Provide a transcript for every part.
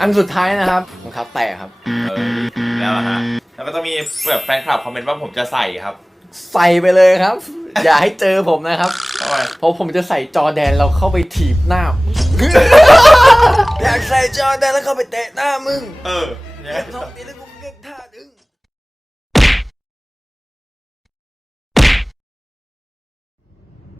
อันสุดท้ายนะครับรองเท้าแตะครับ เออแล้วล่ะฮะแล้วก็จะมีแบบแฟนคลับคอมเมนต์ว่าผมจะใส่ครับใส่ไปเลยครับ อย่าให้เจอผมนะครับ ทำไมเพราะผมจะใส่จอแดนเราเข้าไปถีบหน้า อยากใส่จอแดนแล้วเข้าไปเตะหน้ามึงเออเนี่ย ท้องตีแล้วกูเก็กท่าดึง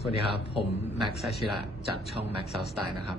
สวัสดีครับ ผม แม็กซ์อาชิระจากช่อง Max Style Style นะครับ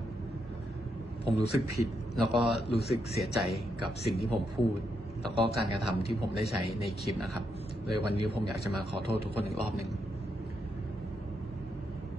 ผมรู้สึกผิด แล้วก็รู้สึกเสียใจกับสิ่งที่ผมพูด แล้วก็การกระทำที่ผมได้ใช้ในคลิปนะครับเลยวันนี้ผมอยากจะมาขอโทษทุกคนอีกรอบหนึ่ง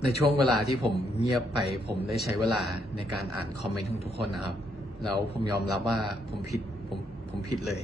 ในช่วงเวลาที่ผมเงียบไป ผมได้ใช้เวลาในการอ่านคอมเมนต์ของทุกคนนะครับ แล้วผมยอมรับว่าผมผิดผมผมผิดเลย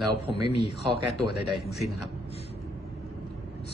แล้วผมไม่มีข้อแก้ตัวใด ๆ ทั้งสิ้นครับ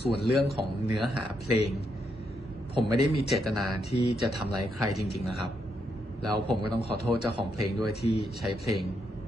ส่วนเรื่องของเนื้อหาเพลง ผมไม่ได้มีเจตนาที่จะทำร้ายใครจริง ๆ นะครับ แล้วผมก็ต้องขอโทษเจ้าของเพลงด้วยที่ใช้เพลง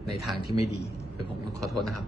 ในทางที่ไม่ดีเดี๋ยวผมต้องขอโทษนะครับ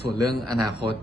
ส่วนเรื่องอนาคต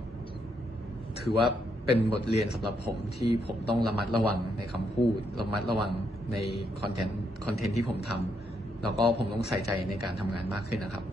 ถือว่าเป็นบทเรียนสำหรับผมที่ผมต้องระมัดระวังในคำพูด ระมัดระวังในคอนเทนต์คอนเทนต์ที่ผมทำแล้วก็ผมต้องใส่ใจในการทำงานมากขึ้นนะครับ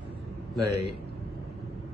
เลย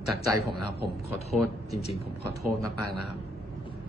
จากใจผมนะครับ ผมขอโทษจริง ๆ ผมขอโทษมากๆนะครับ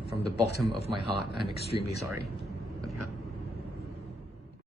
from the bottom of my heart I'm extremely sorry สวัสดีครับ